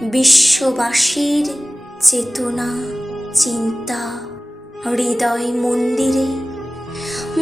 বিশ্ববাসীর চেতনা, চিন্তা, হৃদয় মন্দিরে,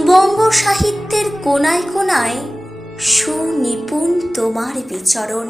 বঙ্গ সাহিত্যের কোনায় কোনায় সুনিপুণ তোমার বিচরণ।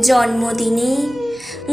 জন্মদিনে,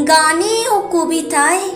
গানে ও কবিতায়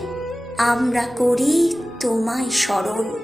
আমরা করি তোমায় স্মরণ।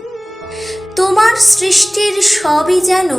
তোমার সৃষ্টির সবই যেন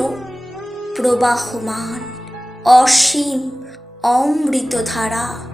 প্রবাহমান, অসীম অমৃত ধারা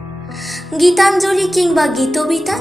গীতাঞ্জলি কিংবা গীতবিতা,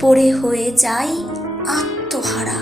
পড়ে হয়ে যাই আত্মহারা।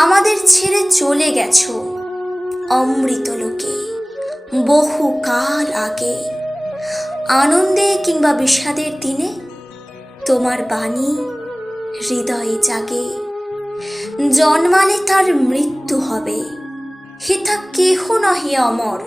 আমাদের ছেড়ে চলে গেছো অমৃত লোকে। বহু কাল আগে, আনন্দে কিংবা বিষাদের দিনে তোমার বাণী হৃদয়ে জাগে। জন্মালে তার মৃত্যু হবে হিতা কেহ নহে অমর।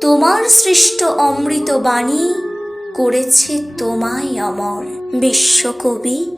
তোমার সৃষ্ট অমৃত বাণী করেছে তোমায় অমর বিশ্বকবি।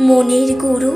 মনের গুরু,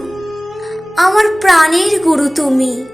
আমার প্রাণের গুরু তুমি।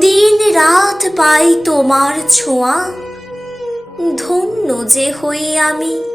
দিন রাত পাই তোমার ছোঁয়া। ধন্য যে হই আমি।